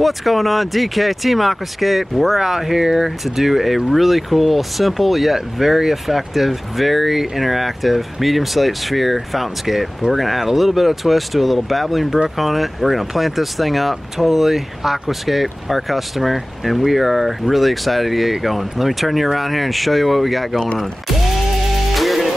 What's going on DK Team Aquascape? We're out here to do a really cool, simple yet very effective, very interactive medium slate sphere fountainscape. We're gonna add a little bit of twist, do a little babbling brook on it. We're gonna plant this thing up, totally aquascape our customer, and we are really excited to get it going. Let me turn you around here and show you what we got going on.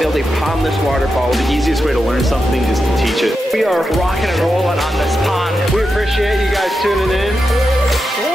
Going to a pondless waterfall. The easiest way to learn something is to teach it. We are rocking and rolling on this pond. We appreciate you guys tuning in.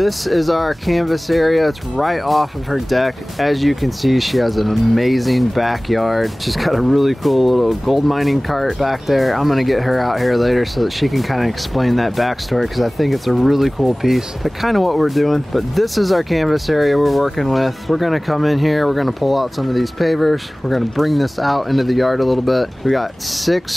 This is our canvas area. It's right off of her deck. As you can see, she has an amazing backyard. She's got a really cool little gold mining cart back there. I'm gonna get her out here later so that she can kind of explain that backstory because I think it's a really cool piece. But kind of what we're doing. But this is our canvas area we're working with. We're gonna come in here. We're gonna pull out some of these pavers. We're gonna bring this out into the yard a little bit. We got six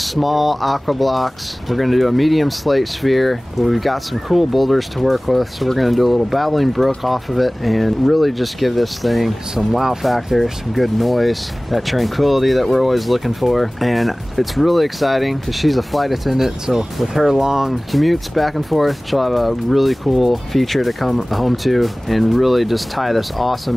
small aqua blocks. We're gonna do a medium slate sphere. We've got some cool boulders to work with. So we're gonna do a little babbling brook off of it and really just give this thing some wow factor, some good noise, that tranquility that we're always looking for. And it's really exciting because she's a flight attendant. So with her long commutes back and forth, she'll have a really cool feature to come home to and really just tie this awesome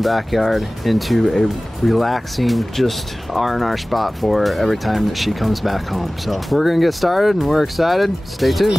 backyard into a relaxing, just R&R spot for her every time that she comes back home. So we're gonna get started and we're excited. Stay tuned.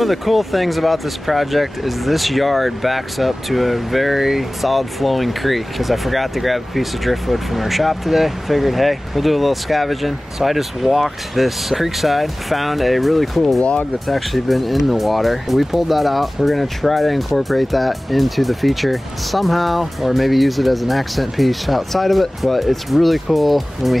The cool things about this project is this yard backs up to a very solid flowing creek because I forgot to grab a piece of driftwood from our shop today. Figured, hey, we'll do a little scavenging. So I just walked this creek side, found a really cool log that's actually been in the water. We pulled that out. We're gonna try to incorporate that into the feature somehow, or maybe use it as an accent piece outside of it. But it's really cool when we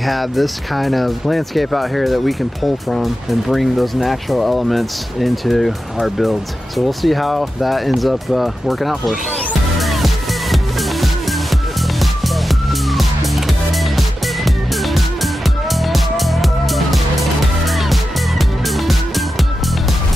have this kind of landscape out here that we can pull from and bring those natural elements into our builds. So we'll see how that ends up uh, working out for us.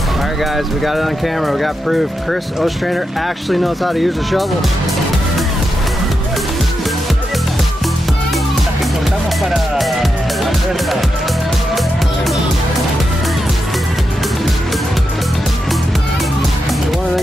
All right guys, we got it on camera, we got proof. Chris Ostrainer actually knows how to use a shovel.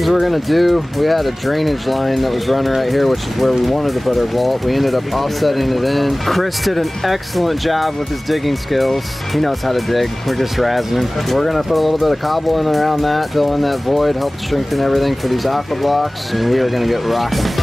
Things we're gonna do, we had a drainage line that was running right here, which is where we wanted to put our vault. We ended up offsetting it in. Chris did an excellent job with his digging skills. He knows how to dig. We're just razzing him. We're gonna put a little bit of cobble in around that, fill in that void, help strengthen everything for these aqua blocks, and we are gonna get rocking.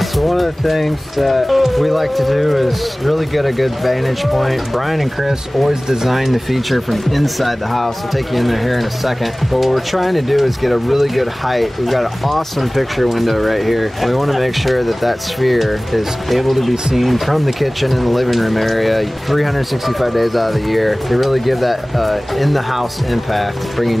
So one of the things that we like to do is really get a good vantage point. Brian and Chris always design the feature from inside the house. I'll take you in there here in a second. But what we're trying to do is get a really good height. We've got an awesome picture window right here. We want to make sure that that sphere is able to be seen from the kitchen and the living room area 365 days out of the year to really give that uh, in the house impact, bringing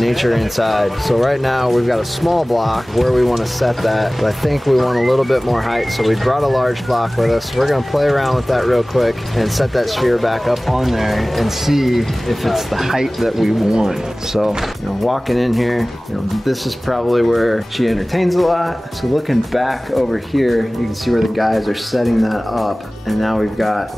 nature inside. So right now we've got a small block where we want to set that, but I think we want a little bit more height. So we brought a large block with us. We're gonna play around with that real quick and set that sphere back up on there and see if it's the height that we want. So, you know, walking in here, you know, this is probably where she entertains a lot. So looking back over here, you can see where the guys are setting that up. And now we've got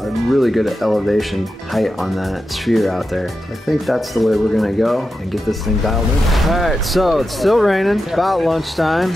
a really good elevation height on that sphere out there. I think that's the way we're gonna go and get this thing dialed in. All right, so it's still raining, about lunchtime.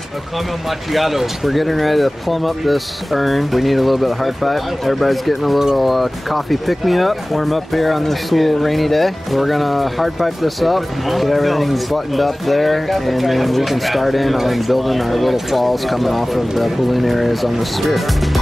We're getting ready to plumb up this urn. We need a little bit of hard pipe. Everybody's getting a little uh, coffee pick-me-up. Warm up here on this cool rainy day. We're gonna hard pipe this up, get everything buttoned up there, and then we can start in on building our little falls coming off of the pooling areas on the sphere.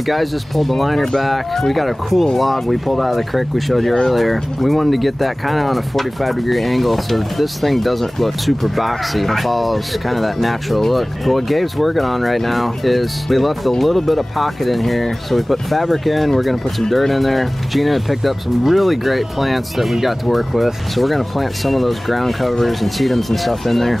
The guys just pulled the liner back. We got a cool log we pulled out of the creek we showed you earlier. We wanted to get that kind of on a 45 degree angle so this thing doesn't look super boxy. It follows kind of that natural look. But what Gabe's working on right now is we left a little bit of pocket in here. So we put fabric in, we're gonna put some dirt in there. Gina picked up some really great plants that we got to work with. So we're gonna plant some of those ground covers and sedums and stuff in there.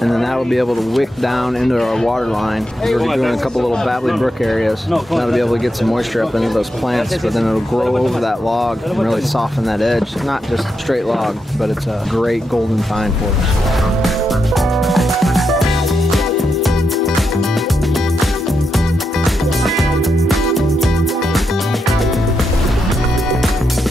And then that will be able to wick down into our water line. We're doing a couple little Babbly Brook areas. That'll be able to get some moisture up into those plants, but then it'll grow over that log and really soften that edge. Not just straight log, but it's a great golden pine for us.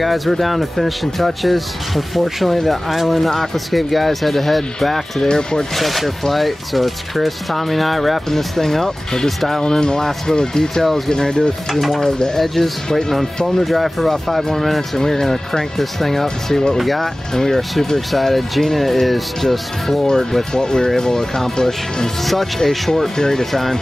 Guys, we're down to finishing touches. Unfortunately, the Island Aquascape guys had to head back to the airport to check their flight. So it's Chris, Tommy, and I wrapping this thing up. We're just dialing in the last little details, getting ready to do a few more of the edges. Waiting on foam to dry for about five more minutes, and we're gonna crank this thing up and see what we got. And we are super excited. Gina is just floored with what we were able to accomplish in such a short period of time.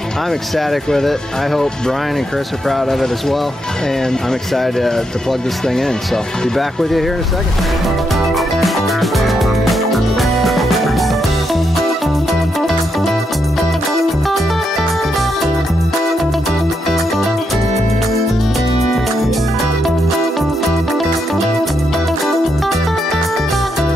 I'm ecstatic with it. I hope Brian and Chris are proud of it as well. And I'm excited to, to plug this thing in. So be back with you here in a second.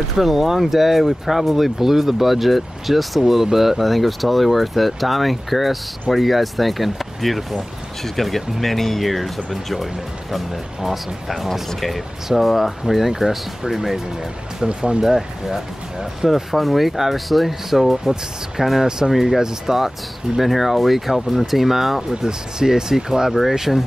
It's been a long day. We probably blew the budget just a little bit. But I think it was totally worth it. Tommy, Chris, what are you guys thinking? Beautiful. She's gonna get many years of enjoyment from the Awesome. fountainscape. So, uh, what do you think, Chris? Pretty amazing, man. It's been a fun day. Yeah, yeah. It's been a fun week, obviously. So, what's kind of some of you guys' thoughts? You've been here all week helping the team out with this CAC collaboration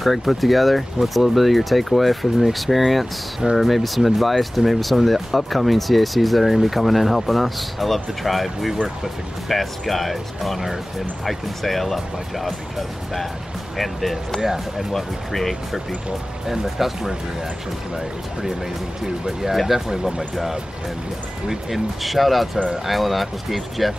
Greg put together. What's a little bit of your takeaway from the experience, or maybe some advice to maybe some of the upcoming CACs that are going to be coming in helping us? I love the tribe. We work with the best guys on earth, and I can say I love my job because of that and this. Yeah. And what we create for people. And the customers' reaction tonight was pretty amazing too. But yeah, Yeah. I definitely love my job. And we and shout out to Island Aquascapes, Jeff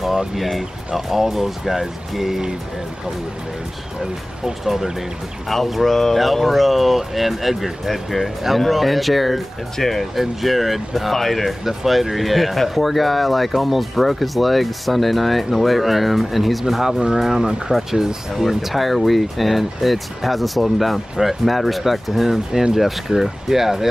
Augie, Yeah. uh, all those guys, Gabe, and probably me with the names. I would post all their names. but- Alvaro. Alvaro and Edgar. Edgar. Alvaro, and Edgar, Jared. And Jared. And Jared. uh, The fighter. The fighter, yeah. Poor guy, like almost broke his legs Sunday night in the weight Right. room, and he's been hobbling around on crutches the entire week, and it hasn't slowed him down. Right, Mad right. respect to him and Jeff's crew. yeah, they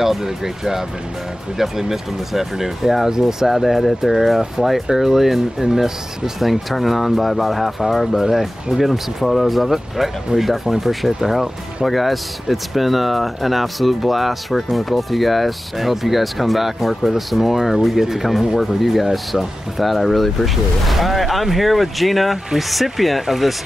all did a great job, and uh, we definitely missed them this afternoon. Yeah, I was a little sad they had to hit their uh, flight early and, and missed this thing turning on by about a half hour, but hey, we'll get them some photos of it. Right. We definitely appreciate their help. Well, guys, it's been uh, an absolute blast working with both of you guys. I hope you guys come back and work with us some more, or we get to come man. and work with you guys. So, with that, I really appreciate it. All right, I'm here with Gina, recipient of this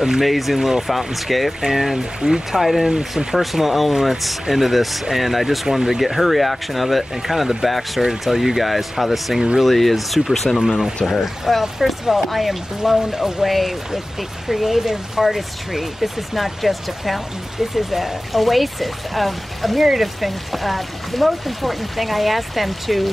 amazing little fountainscape, and we tied in some personal elements into this, and I just wanted to get her reaction of it and kind of the backstory to tell you guys how this thing really is super sentimental to her. Well, first of all, I am blown away with the creative artistry. This is not just a fountain. This is a oasis of a myriad of things. Uh, the most important thing I asked them to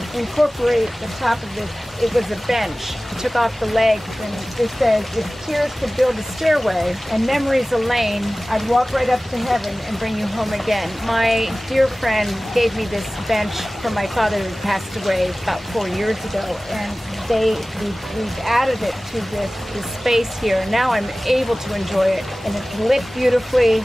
incorporate the top of this. It was a bench. I took off the legs and it says, "If tears could build a stairway and memories a lane, I'd walk right up to heaven and bring you home again." My dear friend gave me this bench from my father who passed away about four years ago, and they we've, added it to this, this space here. And now I'm able to enjoy it, and it's lit beautifully.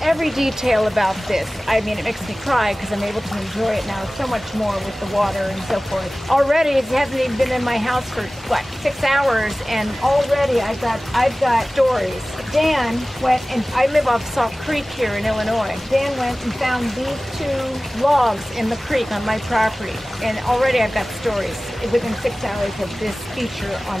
Every detail about this, I mean, it makes me cry because I'm able to enjoy it now so much more with the water and so forth. Already, it hasn't even been in my house for what six hours, and already I've got I've got stories. Dan went and I live off Salt Creek here in Illinois. Dan went and found these two logs in the creek on my property, and already I've got stories within six hours of this feature on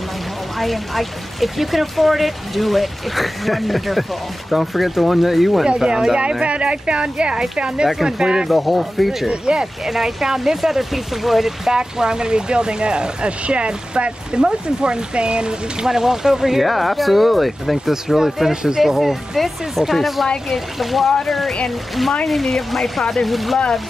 my home. I am I if you can afford it, do it. It's wonderful. Don't forget the one that you went Yeah, and found yeah, yeah. I there. found, I found, yeah, I found this That one completed back. the whole feature. Yes, and I found this other piece of wood back where I'm going to be building a, a shed. But the most important thing, and you want to walk over here? yeah, and show you? absolutely. I think this really So this- finishes this the whole. Is, this is whole kind piece. of like it, the water and reminding me of my father who loved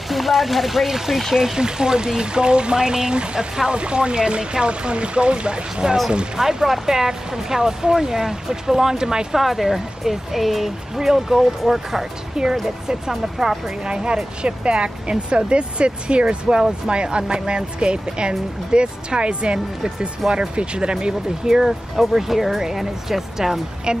who loved, had a great appreciation for the gold mining of California and the California gold rush. So Awesome. I brought back from California, which belonged to my father, is a real gold ore cart here that sits on the property, and I had it shipped back. And so this sits here as well as my on my landscape, and this ties in with this water feature that I'm able to hear over here, and it's just. Um, and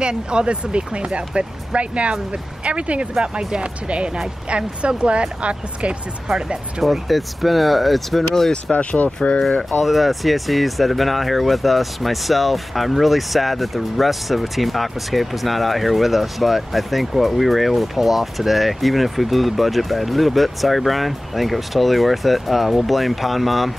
then all this will be cleaned out. But right now, everything is about my dad today, and I I'm so glad Aquascapes is part of that story. Well, it's been a it's been really special for all the CSEs that have been out here with us. Myself, I'm really sad that the rest of the team Aquascape was not out here with us. But I think what we were able to pull off today, even if we blew the budget by a little bit, sorry Brian, I think it was totally worth it. Uh, we'll blame Pond Mom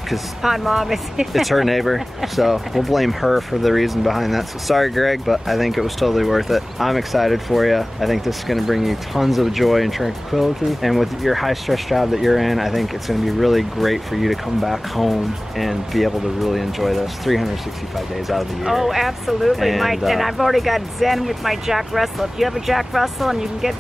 because Pond mom is. it's her neighbor, so we'll blame her for the reason behind that. So sorry, Greg, but I think it was totally worth it. I'm excited for you. I think this is going to bring you tons of joy and tranquility. And with your high stress job that you're in, I think it's going to be really great for you to come back home and be able to really enjoy this 365 days out of the year. Oh, absolutely, And, Mike. uh, and I've already got Zen with my Jack Russell. If you have a Jack Russell and you can get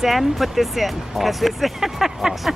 Zen, put this in. Awesome. this- awesome.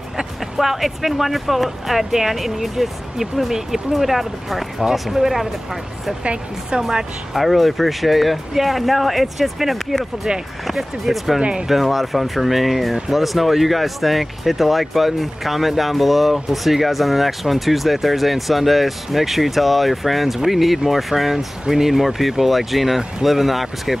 Well, it's been wonderful, uh, Dan, and you just you blew me, you blew it out of the park. Awesome. Just blew it out of the park. So thank you so much. I really appreciate you. Yeah, no, it's just been a beautiful day. Just a beautiful day. It's been day. been a lot of fun for me. And let us know what you guys think. Hit the like button, comment down below. We'll see you guys on the next one, Tuesday, Thursday, and Sundays. Make sure you tell all your friends. We need more friends. We need more people like Gina living the aquascape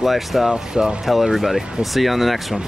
lifestyle. So tell everybody. We'll see you on the next one.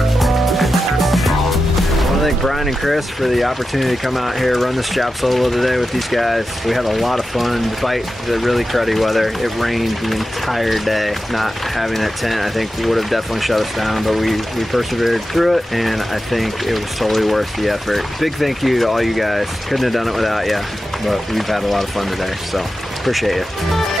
And Chris for the opportunity to come out here, run this job solo today with these guys. We had a lot of fun despite the really cruddy weather. It rained the entire day. Not having that tent, I think, would have definitely shut us down, but we, we persevered through it, and I think it was totally worth the effort. Big thank you to all you guys. Couldn't have done it without you, but we've had a lot of fun today, so appreciate it.